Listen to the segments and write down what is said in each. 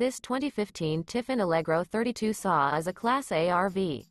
This 2015 Tiffin Allegro 32 SA is a Class A RV.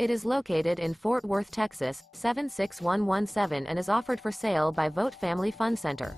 It is located in Fort Worth, Texas, 76117 and is offered for sale by Vogt Family Fun Center.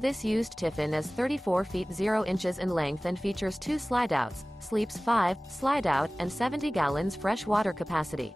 This used Tiffin is 34 feet 0 inches in length and features two slide-outs, sleeps 5, slide-out, and 70 gallons fresh water capacity.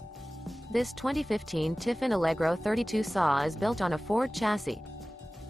This 2015 Tiffin Allegro 32 SA is built on a Ford chassis.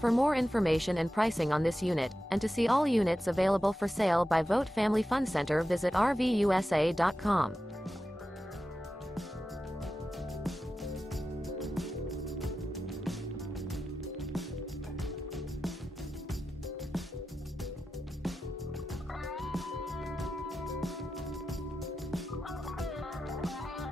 For more information and pricing on this unit, and to see all units available for sale by Vogt Family Fun Center visit RVUSA.com.